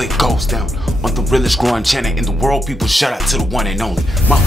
Slick goes down. On the realest growing channel in the world, people shout out to the one and only. Mama,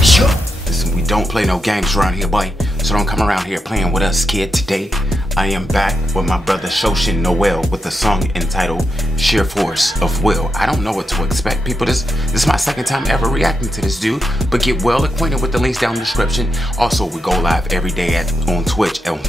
Listen, we don't play no games around here, boy. So don't come around here playing with us, kid. Today, I am back with my brother Shoshin Noel with a song entitled Sheer Force of Will. I don't know what to expect, people. This, this is my second time ever reacting to this dude, but get well acquainted with the links down in the description. Also, we go live every day at on Twitch. On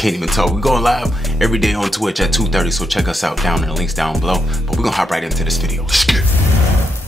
can't even talk. We're going live every day on Twitch at 2.30, so check us out down in the links down below. But we're gonna hop right into this video. Let's get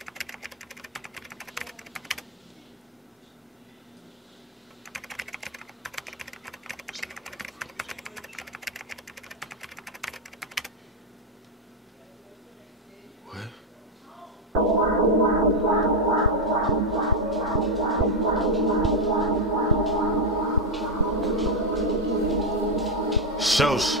Shows.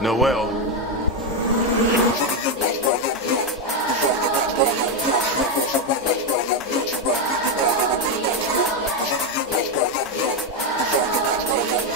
Noel.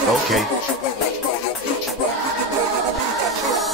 Okay.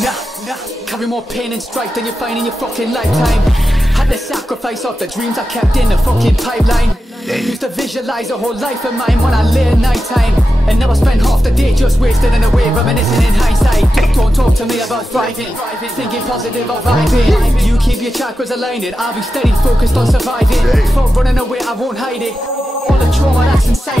Nah, nah, carry more pain and strife than you find in your fucking lifetime. Had to sacrifice off the dreams I kept in the fucking pipeline. Used to visualize a whole life of mine when I lay at night time. And now I spend half the day just wasted in a way, reminiscing in hindsight. Don't talk to me about thriving, thinking positive or vibing. You keep your chakras aligned, I'll be steady, focused on surviving. For running away, I won't hide it. All the trauma that's inside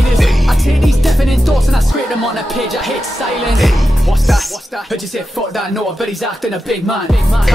us. I take these deafening thoughts and I scrape them on a page. I hate silence. What's that? What's that? Heard you say fuck that? No, I bet he's acting a big man. Big man.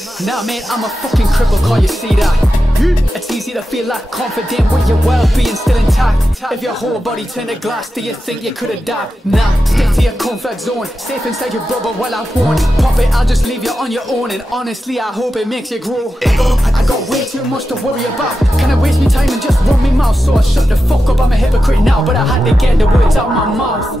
Nah, man, I'm a fucking cripple. Can't you see that? It's easy to feel like confident when your well-being still intact. If your whole body turned to glass, do you think you could adapt? Nah, stick to your comfort zone. Safe inside your rubber while I won't pop it. I'll just leave you on your own. And honestly, I hope it makes you grow. I got way too much to worry about. Can I waste my time and just run my mouth? So I shut the fuck up. I'm a hypocrite now, but I had to get the words out my mouth.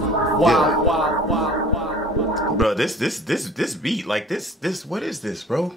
Wow, wow, wow, wow. Bro, this this this this beat, like this this what is this, bro?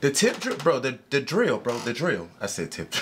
The tip drill, bro, the, the drill, bro, the drill. I said tip.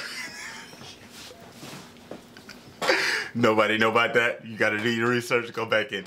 Nobody know about that. You gotta do your research, go back in.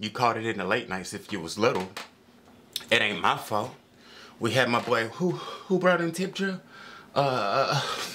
You caught it in the late nights if you was little. It ain't my fault. We had my boy who who brought in tip drill? Uh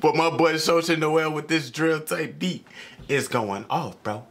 But my boy Shoshin Noel with this drill type beat is going off, bro.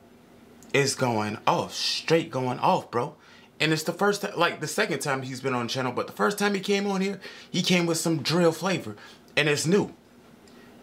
It's going off, straight going off, bro. And it's the first time, like the second time he's been on channel, but the first time he came on here, he came with some drill flavor. And it's new,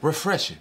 refreshing.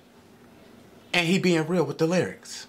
And he being real with the lyrics.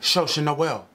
Shoshin Noel,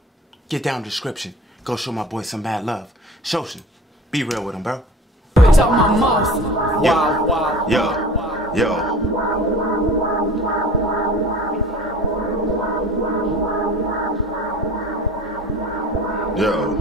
get down description. Go show my boy some bad love. Shoshin, be real with him, bro. Wow. Yo, yo. Yo.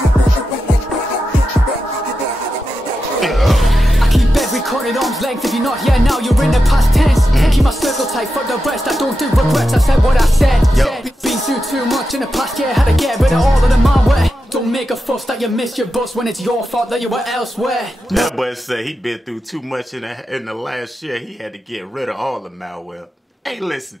Length. If you're not here now, you're in the past tense. Mm. Keep my circle tight for the rest. I don't do regrets. I said what I said. Said. Been through too much in the past year. Had to get rid of all of the malware. Don't make a fuss that you missed your bus when it's your fault that you were elsewhere. That boy said he been through too much in the in the last year. He had to get rid of all the malware. Hey, listen.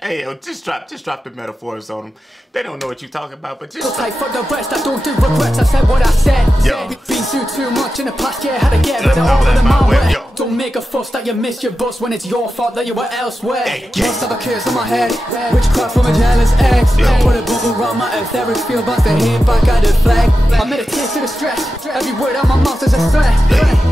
Hey, yo, just drop just drop the metaphors on them. They don't know what you're talking about, but just tight for the rest. I don't do regrets. I said what I said. Yo. Been through too much in the past year. Had to get rid of all of the malware. Don't make a fuss that you missed your bus when it's your fault that you were elsewhere. Hey. Must have a curse on my head. Witchcraft from a jealous ex. Yo. Put a bubble around my etheric feel back the head back at the flag. I meditate to the stress. Every word out my mouth is a threat.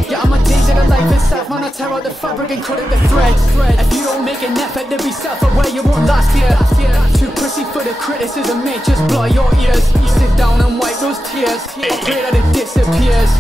Yeah, I'm a danger to life itself. Man, I tear out the fabric and cut at the thread. If you don't make an effort to be self-aware, you won't last here. Too prissy for the criticism, mate. Just blow your ears. Sit down and wipe those tears. Pray that it disappears.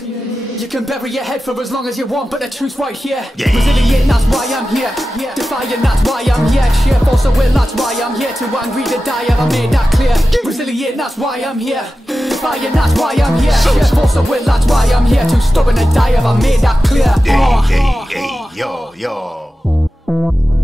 You can bury your head for as long as you want, but the truth's right here. Yeah. Resilient, that's why I'm here. Defiant, that's why I'm here. Sheer force of will, that's why I'm here. Too angry to die, have I made that clear? Resilient, that's why I'm here. Defiant, that's why I'm here. So- force of will, that's why I'm here. Too stubborn to die, have I made that clear? Hey, Uh, hey, hey, yo, yo.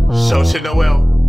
Shoshin Noel.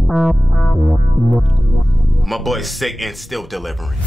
My boy's sick and still delivering.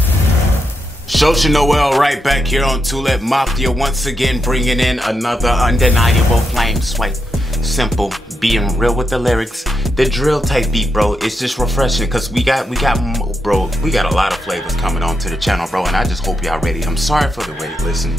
Shoshin Noel right back here on Too LIT Mafia once again bringing in another undeniable flame swipe. Simple, being real with the lyrics. The drill type beat, bro, it's just refreshing because we got, we got, bro, we got a lot of flavors coming onto the channel, bro, and I just hope y'all ready. I'm sorry for the wait, listen.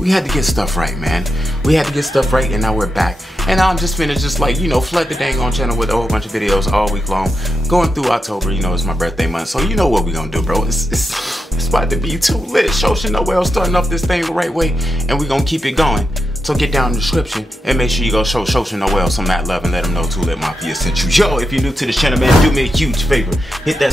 We had to get stuff right, man. We had to get stuff right and now we're back. And I'm just finished just like, you know, flood the dang on channel with a whole bunch of videos all week long. Going through October, you know, it's my birthday month. So you know what we gonna do, bro. It's, it's, it's about to be too lit. Shoshin Noel starting off this thing the right way and we gonna keep it going. So get down in the description and make sure you go show Shoshin Noel some mad love and let him know Too LIT Mafia sent you. Yo, if you're new to the channel, man, do me a huge favor. Hit that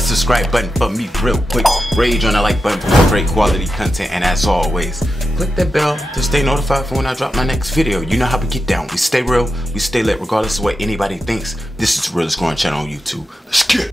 subscribe button for me real quick. Rage on the like button for more great quality content. And as always, click that bell to stay notified for when I drop my next video. You know how we get down. We stay real, we stay lit regardless of what anybody thinks. This is the realest growing channel on YouTube. Let's get